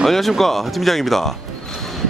안녕하십니까 팀장입니다.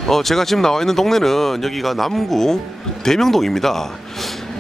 어, 제가 지금 나와 있는 동네는 여기가 남구 대명동입니다.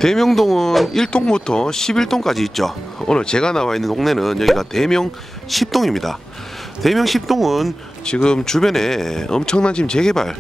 대명동은 1동부터 11동까지 있죠. 오늘 제가 나와 있는 동네는 여기가 대명 10동입니다. 대명 10동은 지금 주변에 엄청난 지금 재개발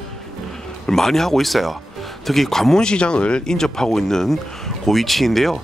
많이 하고 있어요. 특히 관문시장을 인접하고 있는 그 위치인데요.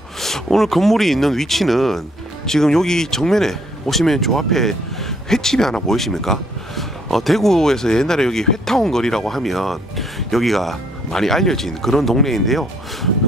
오늘 건물이 있는 위치는 지금 여기 정면에 보시면 저 앞에 횟집이 하나 보이십니까? 어, 대구에서 옛날에 여기 회타운 거리라고 하면 여기가 많이 알려진 그런 동네인데요.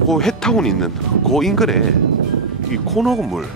그 회타운 있는 그 인근에 이 코너 건물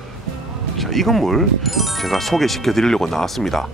자, 이 건물 제가 소개시켜 드리려고 나왔습니다.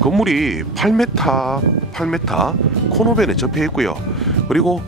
건물이 8m, 8m 코너변에 접해 있고요. 그리고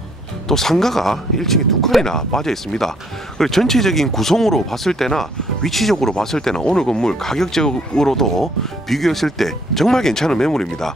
또 상가가 1층에 두 칸이나 빠져 있습니다. 그리고 전체적인 구성으로 봤을 때나 위치적으로 봤을 때나 오늘 건물 가격적으로도 비교했을 때 정말 괜찮은 매물입니다.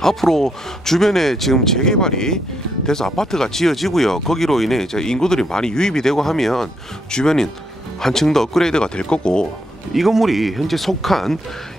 앞으로 주변에 지금 재개발이 돼서 아파트가 지어지고요. 거기로 인해 이제 인구들이 많이 유입이 되고 하면 주변인 한층 더 업그레이드가 될 거고 이 건물이 현재 속한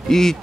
이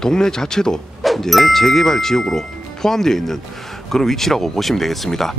동네 자체도 이제 재개발 지역으로 포함되어 있는 그런 위치라고 보시면 되겠습니다.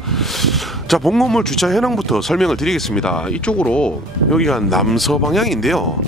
자, 본 건물 주차 현황부터 설명을 드리겠습니다. 이쪽으로 여기가 남서 방향인데요.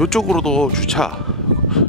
이쪽으로도 주차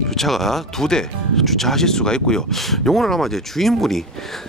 주차가 두 대 주차하실 수가 있고요. 요거는 아마 이제 주인분이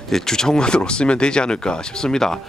이제 주차 공간으로 쓰면 되지 않을까 싶습니다.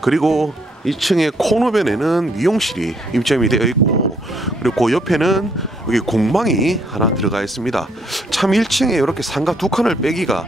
그리고 2층의 코너변에는 미용실이 임점이 되어 있고 그리고 그 옆에는 여기 공방이 하나 들어가 있습니다. 참 1층에 이렇게 상가 두 칸을 빼기가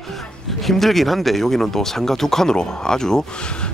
힘들긴 한데 여기는 또 상가 두 칸으로 아주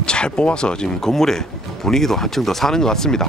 잘 뽑아서 지금 건물에 분위기도 한층 더 사는 것 같습니다.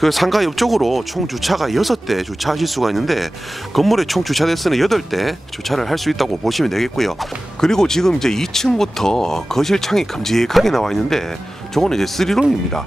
그 상가 옆쪽으로 총 주차가 여섯 대 주차하실 수가 있는데 건물에 총 주차 대수는 여덟 대 주차를 할 수 있다고 보시면 되겠고요. 그리고 지금 이제 2층부터 거실 창이 큼직하게 나와 있는데 저거는 이제 3룸입니다.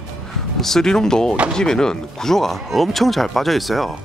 3룸도 이 집에는 구조가 엄청 잘 빠져 있어요.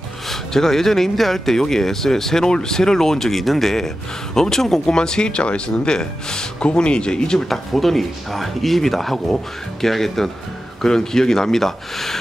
제가 예전에 임대할 때 여기에 새를 놓은 적이 있는데 엄청 꼼꼼한 세입자가 있었는데 그분이 이제 이 집을 딱 보더니 아, 이 집이다 하고 계약했던 그런 기억이 납니다.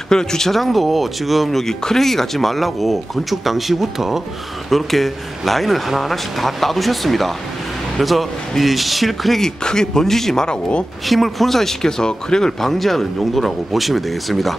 그래 주차장도 지금 여기 크랙이 가지 말라고 건축 당시부터 이렇게 라인을 하나 하나씩 다 따두셨습니다. 그래서 이 실 크랙이 크게 번지지 말라고 힘을 분산시켜서 크랙을 방지하는 용도라고 보시면 되겠습니다.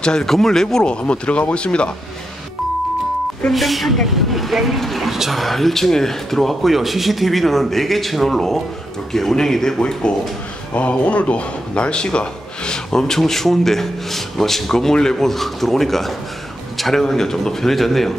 자, 건물 내부로 한번 들어가 보겠습니다. 자, 1층에 들어왔고요. CCTV는 4개 채널로 이렇게 운영이 되고 있고 아, 오늘도 날씨가 엄청 추운데 마침 건물 내부 들어오니까 촬영하기가 좀 더 편해졌네요.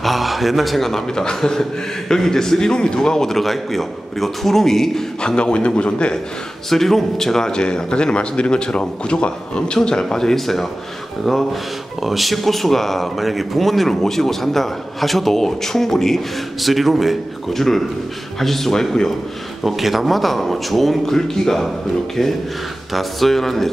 아 옛날 생각납니다. 여기 이제 3룸이 두 가구 들어가 있고요. 그리고 2룸이 한 가구 있는 구조인데 3룸 제가 이제 아까 전에 말씀드린 것처럼 구조가 엄청 잘 빠져 있어요. 그래서 어, 식구수가 만약에 부모님을 모시고 산다 하셔도 충분히 3룸에 거주를 하실 수가 있고요. 어, 계단마다 뭐 좋은 글귀가 이렇게 다 써여놨네.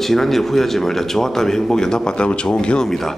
지난 일 후회하지 말자. 좋았다면 행복이 나빴다면 좋은 경험이다.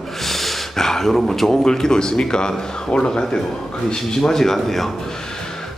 야, 이런 뭐 좋은 글귀도 있으니까 올라갈 때도 그게 심심하지가 않네요.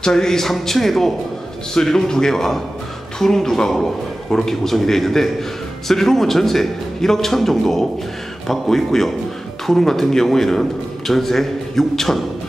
자, 여기 3층에도 3룸 두 개와 2룸 두 가구로 그렇게 구성이 되어 있는데 3룸은 전세 1억 천 정도 받고 있고요. 2룸 같은 경우에는 전세 6천.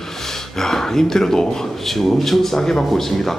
야, 임대료도 지금 엄청 싸게 받고 있습니다.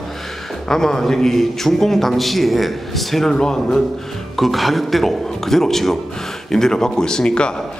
아마 여기 준공 당시에 세를 놓았는 그 가격대로 그대로 지금 임대료 받고 있으니까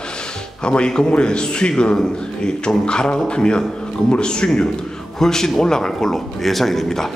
아마 이 건물의 수익은 좀 갈아엎으면 건물의 수익률 훨씬 올라갈 걸로 예상이 됩니다.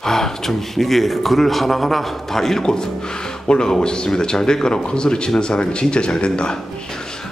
아, 좀 이게 글을 하나하나 다 읽고 올라가고 있었습니다. 잘 될 거라고 큰 소리 치는 사람이 진짜 잘 된다.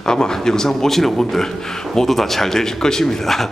아마 영상 보시는 분들 모두 다잘될 것입니다.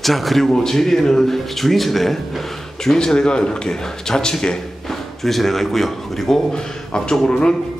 자, 그리고 제리에는 주인 세대, 주인 세대가 이렇게 좌측에 주인 세대가 있고요. 그리고 앞쪽으로는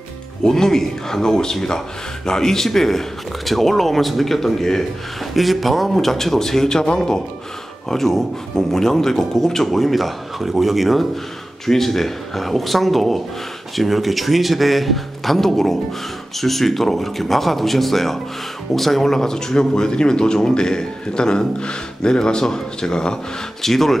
원룸이 한 가구 있습니다. 야, 이 집에 제가 올라오면서 느꼈던 게 이 집 방화문 자체도 세입자 방도 아주 뭐 문양도 있고 고급져 보입니다. 그리고 여기는 주인 세대 아, 옥상도 지금 이렇게 주인 세대 단독으로 쓸 수 있도록 이렇게 막아 두셨어요. 옥상에 올라가서 주변 보여드리면 더 좋은데 일단은 내려가서 제가 지도를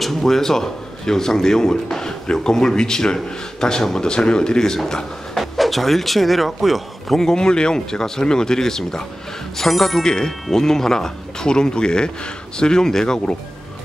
첨부해서 영상 내용을 그리고 건물 위치를 다시 한번 더 설명을 드리겠습니다. 자 1층에 내려왔고요 본 건물 내용 제가 설명을 드리겠습니다 상가 두개 원룸 하나 투룸 두개 쓰리룸 네 가구로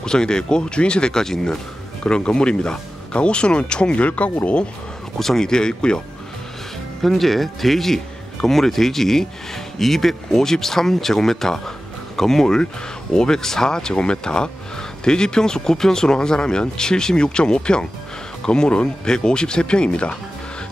구성이 되어 있고 주인 세대까지 있는 그런 건물입니다. 가구 수는 총 10가구로 구성이 되어 있고요. 현재 대지 건물의 대지 253제곱미터 건물 504제곱미터 대지 평수 구평수로 환산하면 76.5평 건물은 153평입니다.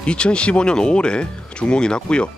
2015년 5월에 준공이 났고요.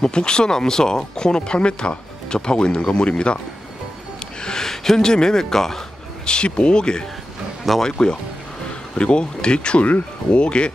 뭐 북서 남서 코너 8m 접하고 있는 건물입니다. 현재 매매가 15억에 나와 있고요. 그리고 대출 5억에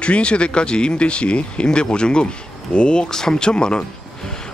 주인 세대까지 임대 시 임대 보증금 5억 3천만 원.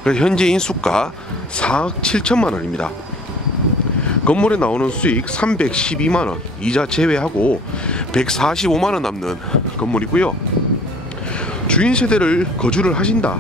현재 인수가 4억 7천만 원입니다. 건물에 나오는 수익 312만 원 이자 제외하고 145만 원 남는 건물이고요. 주인 세대를 거주를 하신다.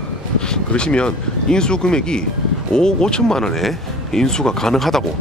그러시면 인수 금액이 5억 5천만 원에 인수가 가능하다고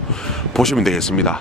보시면 되겠습니다.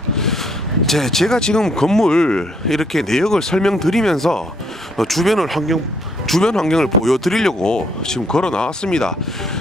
제, 제가 지금 건물 이렇게 내역을 설명드리면서 어, 주변을 환경 주변 환경을 보여드리려고 지금 걸어 나왔습니다.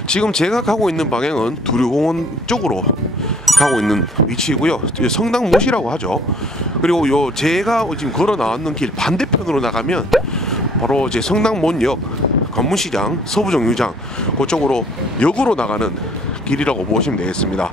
지금 제가 가고 있는 방향은 두류공원 쪽으로 가고 있는 위치이고요. 이제 성당 못이라고 하죠. 그리고 요 제가 지금 걸어 나왔는 길 반대편으로 나가면 바로 이제 성당 못역 관문시장 서부정류장 그쪽으로 역으로 나가는 길이라고 보시면 되겠습니다.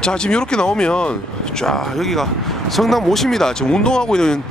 자 지금 이렇게 나오면 쫙 여기가 성당못입니다. 지금 운동하고 있는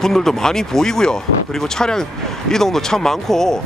분들도 많이 보이고요. 그리고 차량 이동도 참 많고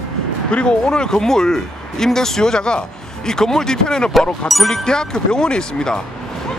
그리고 오늘 건물 임대 수요자가 이 건물 뒤편에는 바로 가톨릭 대학교 병원이 있습니다.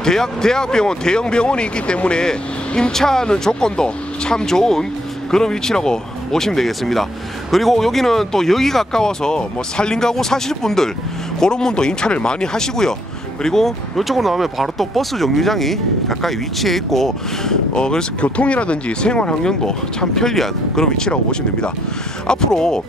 대학 대학병원 대형 병원이 있기 때문에 임차하는 조건도 참 좋은 그런 위치라고 보시면 되겠습니다. 그리고 여기는 또 여기 가까워서 뭐 살림 가구 사실 분들 그런 분도 임차를 많이 하시고요. 그리고 이쪽으로 나오면 바로 또 버스 정류장이 가까이 위치해 있고 어 그래서 교통이라든지 생활 환경도 참 편리한 그런 위치라고 보시면 됩니다. 앞으로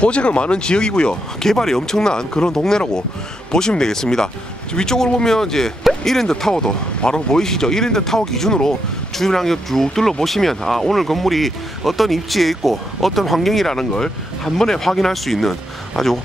호재가 많은 지역이고요. 개발이 엄청난 그런 동네라고 보시면 되겠습니다. 위쪽으로 보면 이제 이랜드 타워도 바로 보이시죠? 이랜드 타워 기준으로 주변 쭉 둘러보시면 아 오늘 건물이 어떤 입지에 있고 어떤 환경이라는 걸 한 번에 확인할 수 있는 아주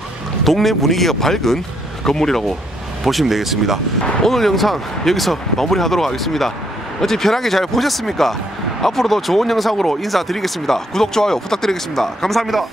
동네 분위기가 밝은 건물이라고 보시면 되겠습니다. 오늘 영상 여기서 마무리하도록 하겠습니다. 어찌 편하게 잘 보셨습니까? 앞으로도 좋은 영상으로 인사드리겠습니다. 구독, 좋아요 부탁드리겠습니다. 감사합니다.